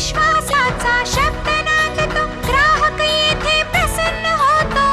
विश्वासाचा शब्द ग्राहक येथे प्रसन्न होतो.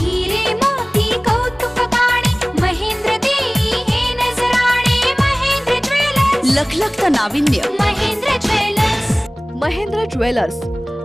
हिरे मोती कौतुक गाणे महेंद्र देई हे नजराणे महेंद्र ज्वेलर्स. लखलखत नाविन्य. महेंद्र ज्वेलर्स. महेंद्र ज्वेलर्स.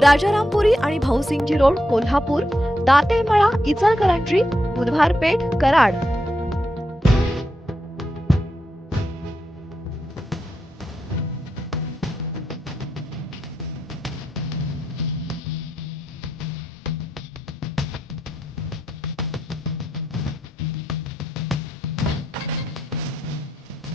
राजारामपुरी आणि भाऊसिंगजी रोड कोल्हापूर. दातेमळा इचलकरंजी बुधवार पेठ कराड.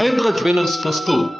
महेंद्र ज्वेलर्स प्रस्तुत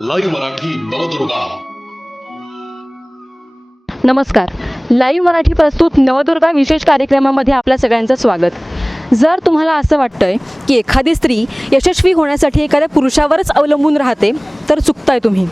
लाईव्ह मराठी नवदुर्गा. नमस्कार. लाईव्ह मराठी प्रस्तुत नवदुर्गा विशेष कार्यक्रमामध्ये आपल्या सगळ्यांचं स्वागत. जर तुम्हाला असं वाटतंय की एखादी स्त्री यशस्वी होण्यासाठी एखाद्या पुरुषावरच अवलंबून राहते तर चुकताय तुम्ही.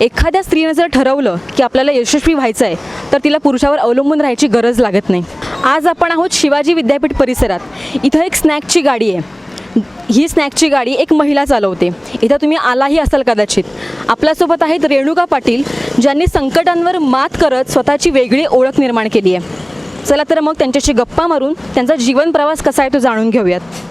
एखाद्या स्त्रीनं जर ठरवलं की आपल्याला यशस्वी व्हायचं आहे तर तिला पुरुषावर अवलंबून राहायची गरज लागत नाही. आज आपण आहोत शिवाजी विद्यापीठ परिसरात. इथं एक स्नॅकची गाडी आहे. ही स्नॅकची गाडी एक महिला चालवते. इथं तुम्ही आलाही असाल कदाचित. आपल्यासोबत आहेत रेणुका पाटील ज्यांनी संकटांवर मात करत स्वतःची वेगळी ओळख निर्माण केली आहे. चला तर मग त्यांच्याशी गप्पा मारून त्यांचा जीवन प्रवास कसा आहे तो जाणून घेऊयात.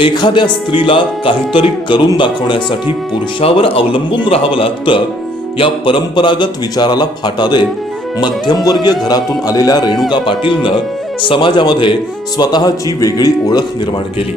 एखाद्या स्त्रीला काहीतरी करून दाखवण्यासाठी पुरुषावर अवलंबून राहावं लागतं या परंपरागत विचाराला फाटा देत मध्यमवर्गीय घरातून आलेल्या रेणुका पाटीलनं समाजामध्ये स्वतःची वेगळी ओळख निर्माण केली.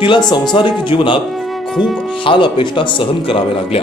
तिला संसारिक जीवनात खूप हाल अपेष्टा सहन कराव्या लागल्या.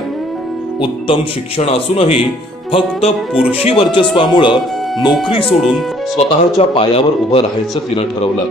उत्तम शिक्षण असूनही फक्त पुरुषी वर्चस्वामुळं नोकरी सोडून स्वतःच्या पायावर उभं राहायचं तिनं ठरवलं.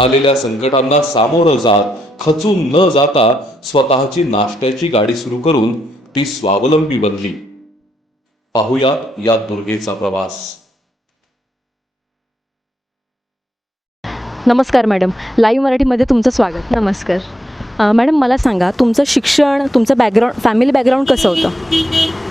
आलेल्या संकटांना सामोरं जात खचून न जाता स्वतःची नाश्त्याची गाडी सुरू करून ती स्वावलंबी बनली. पाहूया या दुर्गेचा प्रवास. नमस्कार मॅडम. लाईव्ह मराठीमध्ये तुमचं स्वागत. नमस्कार. मॅडम मला सांगा तुमचं शिक्षण तुमचं बॅकग्राऊंड फॅमिली बॅकग्राऊंड कसं होतं?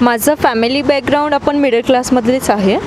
माझं फॅमिली बॅकग्राऊंड आपण मिडल क्लासमधलेच आहे.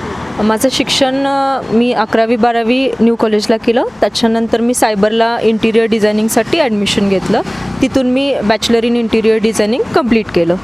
माझं शिक्षण मी अकरावी बारावी न्यू कॉलेजला केलं. त्याच्यानंतर मी सायबरला इंटिरियर डिझायनिंगसाठी ॲडमिशन घेतलं. तिथून मी bachelor in interior designing complete केलं.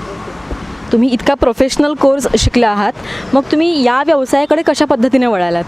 तुम्ही इतका प्रोफेशनल कोर्स शिकला आहात. मग तुम्ही या व्यवसायाकडे कशा पद्धतीने वळालात?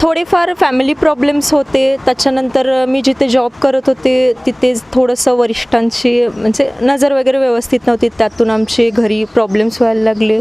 थोडेफार फॅमिली प्रॉब्लेम्स होते. त्याच्यानंतर मी जिथे जॉब करत होते तिथे थोडंसं वरिष्ठांची म्हणजे नजर वगैरे व्यवस्थित नव्हती. त्यातून आमचे घरी प्रॉब्लेम्स व्हायला लागले.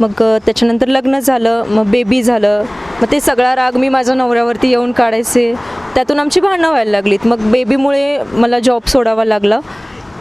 मग त्याच्यानंतर लग्न झालं मग बेबी झालं. मग ते सगळा राग मी माझ्या नवऱ्यावरती येऊन काढायचे. त्यातून आमची भांडणं व्हायला लागलीत. मग बेबीमुळे मला जॉब सोडावा लागला.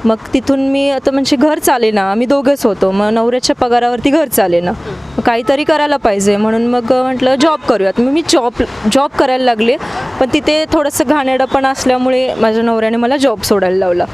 मग तिथून मी आता म्हणजे घर चालेना आम्ही दोघंच होतो. मग नवऱ्याच्या पगारावरती घर चालेना. मग काहीतरी करायला पाहिजे. म्हणून मग म्हटलं जॉब करूयात. मग मी जॉब जॉब करायला लागले. पण तिथे थोडंसं घाणेडं पण असल्यामुळे माझ्या नवऱ्याने मला जॉब सोडायला लावला.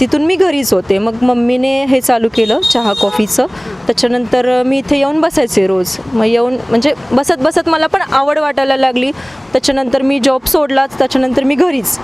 तिथून मी घरीच होते. मग मम्मीने हे चालू केलं चहा कॉफीचं. त्याच्यानंतर मी इथे येऊन बसायचे रोज. मग येऊन म्हणजे बसत बसत मला पण आवड वाटायला लागली. त्याच्यानंतर मी जॉब सोडलाच त्याच्यानंतर मी घरीच.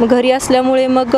मग घरी असल्यामुळे मग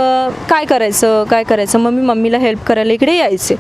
काय करायचं काय करायचं? मग मी मम्मीला हेल्प करायला इकडे यायचे.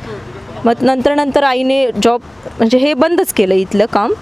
मग नंतर नंतर आईने जॉब म्हणजे हे बंदच केलं इथलं काम.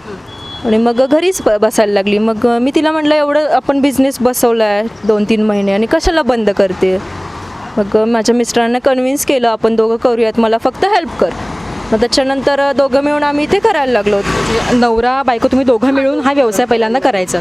आणि मग घरीच बसायला लागली. मग मी तिला म्हटलं एवढं आपण बिझनेस बसवला आहे दोन तीन महिने आणि कशाला बंद करते? मग माझ्या मिस्टरांना कन्व्हिन्स केलं आपण दोघं करूयात मला फक्त हेल्प कर. मग त्याच्यानंतर दोघं मिळून आम्ही इथे करायला लागलो. नवरा बायको तुम्ही दोघं मिळून हा व्यवसाय पहिल्यांदा करायचा.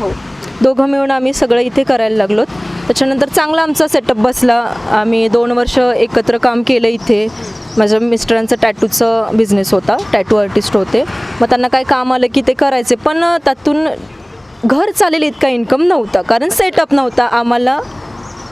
दोघं मिळून आम्ही सगळं इथे करायला लागलो त्याच्यानंतर चांगला आमचा सेटअप बसला. आम्ही दोन वर्ष एकत्र काम केलं इथे. माझ्या मिस्टरांचा टॅटूचा बिझनेस होता. टॅटू आर्टिस्ट होते. मग त्यांना काय काम आलं की ते करायचे. पण त्यातून घर चालेल इतका इन्कम नव्हता. कारण सेटअप नव्हता. आम्हाला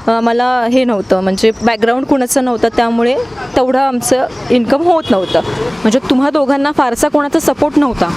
आम्हाला हे नव्हतं. म्हणजे बॅकग्राऊंड कुणाचं नव्हतं. त्यामुळे तेवढं आमचं इन्कम होत नव्हतं. म्हणजे तुम्हा दोघांना फारसा कोणाचा सपोर्ट नव्हता.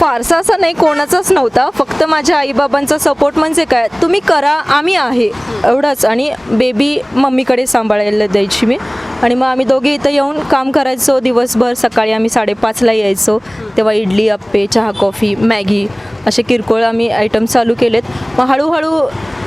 फारसा असा नाही कोणाचाच नव्हता. फक्त माझ्या आईबाबांचा सपोर्ट म्हणजे काय? तुम्ही करा आम्ही आहे. एवढंच. आणि बेबी मम्मीकडे सांभाळायला द्यायची मी. आणि मग आम्ही दोघे इथं येऊन काम करायचो. दिवसभर सकाळी आम्ही साडेपाचला यायचो. तेव्हा इडली अप्पे चहा कॉफी मॅगी असे किरकोळ आम्ही आयटम चालू केलेत. मग हळूहळू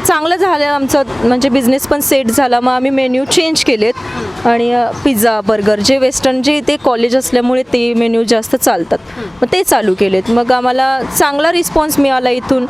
चांगलं झालं आमचं म्हणजे बिझनेस पण सेट झाला. मग आम्ही मेन्यू चेंज केलेत. आणि पिझ्झा बर्गर जे वेस्टर्न जे ते कॉलेज असल्यामुळे ते मेन्यू जास्त चालतात. मग ते चालू केलेत. मग आम्हाला चांगला रिस्पॉन्स मिळाला इथून.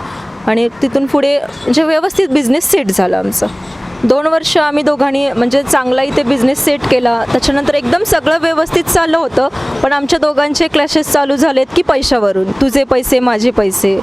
आणि तिथून पुढे म्हणजे व्यवस्थित बिझनेस सेट झाला आमचा. दोन वर्ष आम्ही दोघांनी म्हणजे चांगला इथे बिझनेस सेट केला. त्याच्यानंतर एकदम सगळं व्यवस्थित चाललं होतं. पण आमच्या दोघांचे क्लॅशेस चालू झालेत की पैशावरून. तुझे पैसे माझे पैसे.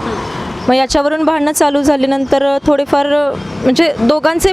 मग याच्यावरून भांडणं चालू झाल्यानंतर थोडेफार म्हणजे दोघांचे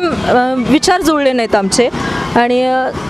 विचार जुळले नाहीत आमचे. आणि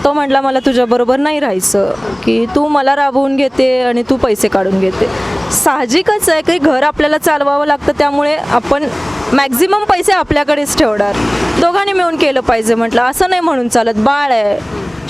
तो म्हटला मला तुझ्याबरोबर नाही राहायचं की तू मला राबवून घेते आणि तू पैसे काढून घेते. साहजिकच आहे की घर आपल्याला चालवावं लागतं त्यामुळे आपण मॅक्झिमम पैसे आपल्याकडेच ठेवणार. दोघांनी मिळून केलं पाहिजे म्हटलं. असं नाही म्हणून चालत. बाळ आहे.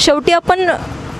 शेवटी आपण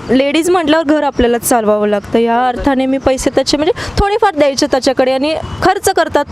लेडीज म्हटल्यावर घर आपल्याला चालवावं लागतं. या अर्थाने मी पैसे त्याचे म्हणजे थोडेफार द्यायचे त्याच्याकडे आणि खर्च करतात.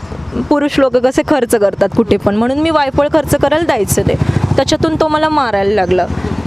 पुरुष लोक कसे खर्च करतात कुठे पण. म्हणून मी वायफळ खर्च करायला द्यायचं ते. त्याच्यातून तो मला मारायला लागला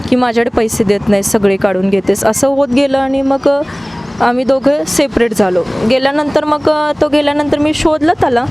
की माझ्याकडे पैसे देत नाही सगळे काढून घेतेस. असं होत गेलं आणि मग आम्ही दोघं सेपरेट झालो. गेल्यानंतर मग तो गेल्यानंतर मी शोधलं त्याला.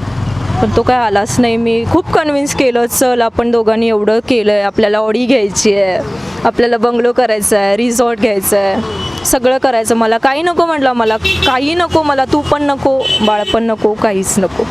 पण तो काय आलाच नाही. मी खूप कन्व्हिन्स केलं चल आपण दोघांनी एवढं केलं आहे आपल्याला ऑडी घ्यायची आहे. आपल्याला बंगलो करायचा आहे रिसॉर्ट घ्यायचं आहे सगळं करायचं. मला काही नको म्हटलं मला काही नको मला तू पण नको बाळ पण नको काहीच नको.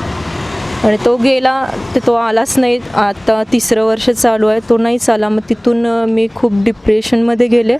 आणि तो गेला ते तो आलाच नाही. आता तिसरं वर्ष चालू आहे तो नाहीच आला मग तिथून मी खूप डिप्रेशनमध्ये गेले.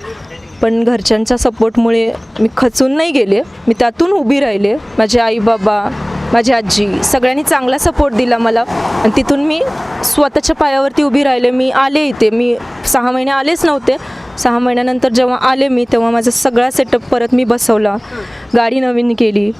पण घरच्यांच्या सपोर्टमुळे मी खचून नाही गेले. मी त्यातून उभी राहिले. माझे आई बाबा माझी आजी. सगळ्यांनी चांगला सपोर्ट दिला मला. आणि तिथून मी स्वतःच्या पायावरती उभी राहिले. मी आले इथे. मी सहा महिने आलेच नव्हते. सहा महिन्यानंतर जेव्हा आले मी तेव्हा माझा सगळा सेटअप परत मी बसवला. गाडी नवीन केली.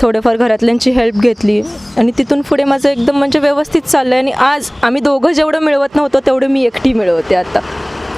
थोडंफार घरातल्यांची हेल्प घेतली. आणि तिथून पुढे माझं एकदम म्हणजे व्यवस्थित चाललं आहे आणि आज आम्ही दोघं जेवढं मिळवत नव्हतो तेवढं मी एकटी मिळवते आता.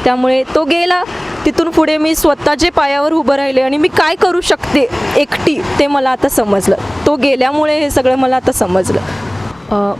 त्यामुळे तो गेला. तिथून पुढे मी स्वतःचे पायावर उभं राहिले आणि मी काय करू शकते एकटी ते मला आता समजलं. तो गेल्यामुळे हे सगळं मला आता समजलं.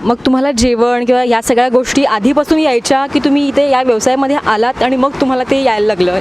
मग तुम्हाला जेवण किंवा या सगळ्या गोष्टी आधीपासून यायच्या की तुम्ही इथे या व्यवसायामध्ये आलात आणि मग तुम्हाला ते यायला लागलं?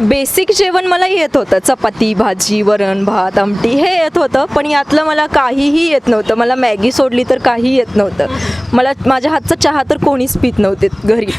बेसिक जेवण मला येत होतं. चपाती भाजी वरण भात आमटी हे येत होतं पण यातलं मला काहीही येत नव्हतं. मला मॅगी सोडली तर काही येत नव्हतं. मला माझ्या हातचा चहा तर कोणीच पित नव्हते घरी.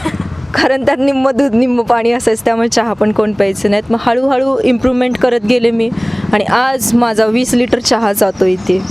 कारण त्यात निम्म दूध निम्म पाणी असायचं त्यामुळे चहा पण कोण प्यायचं नाहीत. मग हळूहळू इम्प्रूव्हमेंट करत गेले मी. आणि आज माझा वीस लिटर चहा जातो इथे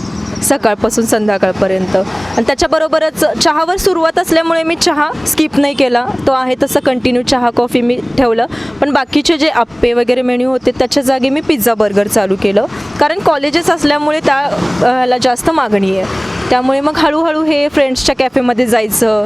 सकाळपासून संध्याकाळपर्यंत. आणि त्याच्याबरोबरच चहावर सुरुवात असल्यामुळे मी चहा स्किप नाही केला. तो आहे तसं कंटिन्यू चहा कॉफी मी ठेवलं. पण बाकीचे जे आप्पे वगैरे मेन्यू होते त्याच्या जागी मी पिझ्झा बर्गर चालू केलं. कारण कॉलेजेस असल्यामुळे त्या ह्याला जास्त मागणी आहे. त्यामुळे मग हळूहळू हे फ्रेंड्सच्या कॅफेमध्ये जायचं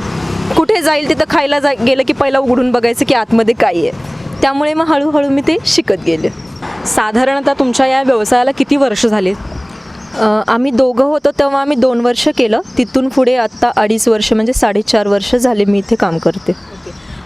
कुठे जाईल तिथं खायला जा गेलं की पहिला उघडून बघायचं की आतमध्ये काय आहे. त्यामुळे मग हळूहळू मी ते शिकत गेले. साधारणतः तुमच्या या व्यवसायाला किती वर्ष झाली? आम्ही दोघं होतो तेव्हा आम्ही दोन वर्ष केलं. तिथून पुढे आत्ता अडीच वर्ष म्हणजे साडेचार वर्ष झाले मी इथे काम करते.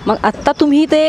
मग आत्ता तुम्ही ते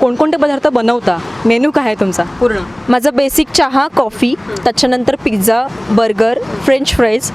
कोणकोणते पदार्थ बनवता? मेनू काय आहे तुमचा? पूर्ण. माझा बेसिक चहा कॉफी त्याच्यानंतर pizza burger French fries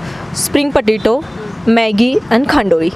spring potato Maggi आणि खांडोळी.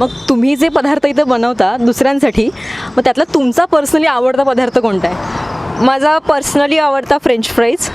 मग तुम्ही जे पदार्थ इथं बनवता दुसऱ्यांसाठी मग त्यातला तुमचा पर्सनली आवडता पदार्थ कोणता आहे? माझा पर्सनली आवडता फ्रेंच फ्राईज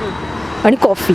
आणि कॉफी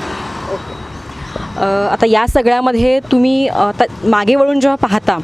आता या सगळ्यामध्ये तुम्ही आता मागे वळून जेव्हा पाहता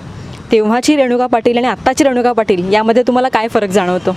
तेव्हाची रेणुका पाटील आणि आत्ताची रेणुका पाटील यामध्ये तुम्हाला काय फरक जाणवतो?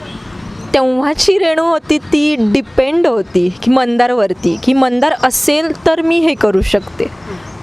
तेव्हाची रेणू होती ती डिपेंड होती की मंदारवरती. की मंदार असेल तर मी हे करू शकते.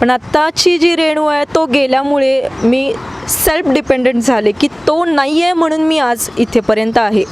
पण आत्ताची जी रेणू आहे तो गेल्यामुळे मी सेल्फ डिपेंडंट झाले की तो नाही आहे म्हणून मी आज इथेपर्यंत आहे.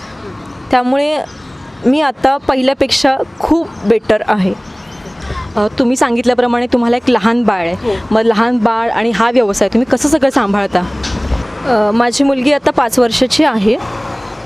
त्यामुळे मी आता पहिल्यापेक्षा खूप बेटर आहे. तुम्ही सांगितल्याप्रमाणे तुम्हाला एक लहान बाळ आहे. मग लहान बाळ आणि हा व्यवसाय तुम्ही कसं सगळं सांभाळता? माझी मुलगी आता पाच वर्षाची आहे.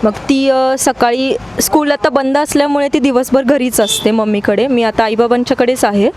मग ती सकाळी स्कूल आता बंद असल्यामुळे ती दिवसभर घरीच असते मम्मीकडे. मी आता आईबाबांच्याकडेच आहे.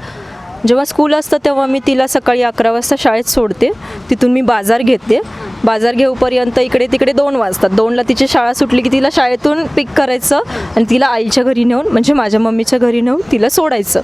जेव्हा स्कूल असतं तेव्हा मी तिला सकाळी अकरा वाजता शाळेत सोडते. तिथून मी बाजार घेते. बाजार घेऊपर्यंत इकडे तिकडे दोन वाजतात. दोनला तिची शाळा सुटली की तिला शाळेतून पिक करायचं आणि तिला आईच्या घरी नेऊन म्हणजे माझ्या मम्मीच्या घरी नेऊन तिला सोडायचं.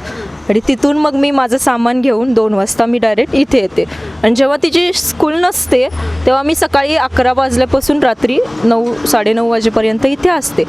आणि तिथून मग मी माझं सामान घेऊन दोन वाजता मी डायरेक्ट इथे येते. आणि जेव्हा तिची स्कूल नसते तेव्हा मी सकाळी अकरा वाजल्यापासून रात्री नऊ साडेनऊ वाजेपर्यंत इथे असते.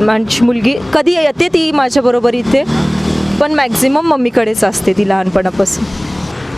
माझी मुलगी कधी येते ती माझ्याबरोबर इथे पण मॅक्झिमम मम्मीकडेच असते ती लहानपणापासून.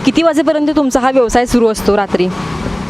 किती वाजेपर्यंत तुमचा हा व्यवसाय सुरू असतो रात्री?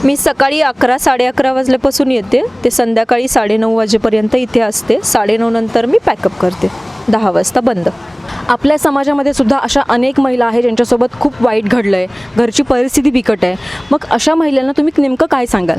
मी सकाळी अकरा साडे अकरा वाजल्यापासून येते ते संध्याकाळी साडेनऊ वाजेपर्यंत इथे असते साडेनऊ नंतर मी पॅकअप करते दहा वाजता बंद. आपल्या समाजामध्ये सुद्धा अशा अनेक महिला आहेत ज्यांच्यासोबत खूप वाईट घडलं आहे घरची परिस्थिती बिकट आहे. मग अशा महिलांना तुम्ही नेमकं काय सांगाल?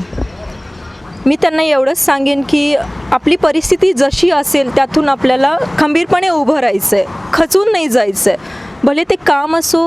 मी त्यांना एवढंच सांगेन की आपली परिस्थिती जशी असेल त्यातून आपल्याला खंबीरपणे उभं राहायचं आहे खचून नाही जायचं आहे भले ते काम असो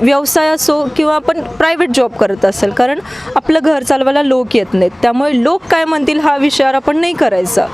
व्यवसाय असो किंवा आपण प्रायव्हेट जॉब करत असेल. कारण आपलं घर चालवायला लोक येत नाहीत. त्यामुळे लोक काय म्हणतील हा विचार आपण नाही करायचा.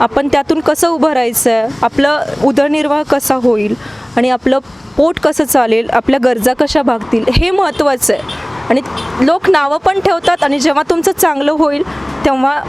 आपण त्यातून कसं उभं राहायचं? आहे आपलं उदरनिर्वाह कसा होईल? आणि आपलं पोट कसं चालेल? आपल्या गरजा कशा भागतील? हे महत्त्वाचं आहे. आणि लोक नावं पण ठेवतात आणि जेव्हा तुमचं चांगलं होईल तेव्हा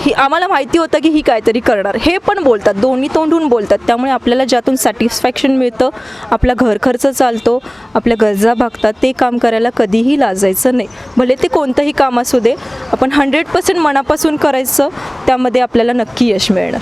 ही आम्हाला माहिती होतं की ही काहीतरी करणार. हे पण बोलतात. दोन्ही तोंडून बोलतात. त्यामुळे आपल्याला ज्यातून सॅटिस्फॅक्शन मिळतं आपला घर खर्च चालतो आपल्या गरजा भागतात ते काम करायला कधीही लाजायचं नाही. भले ते कोणतंही काम असू दे आपण हंड्रेड पर्सेंट मनापासून करायचं त्यामध्ये आपल्याला नक्की यश मिळणार.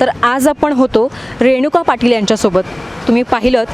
तर आज आपण होतो रेणुका पाटील यांच्यासोबत. तुम्ही पाहिलं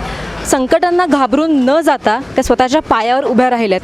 संकटांना घाबरून न जाता त्या स्वतःच्या पायावर उभ्या राहिल्यात.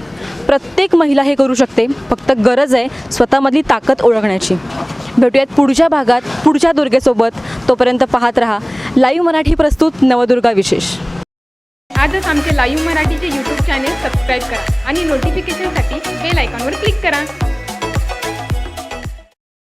प्रत्येक महिला हे करू शकते फक्त गरज आहे स्वतःमधली ताकद ओळखण्याची. भेटूयात पुढच्या भागात पुढच्या दुर्गेसोबत. तोपर्यंत पाहत रहा लाईव्ह मराठी प्रस्तुत नवदुर्गा विशेष. आजच आमचे लाईव्ह मराठीचे यूट्यूब चॅनेल सबस्क्राईब करा आणि नोटिफिकेशनसाठी बेल आयकॉनवर क्लिक करा.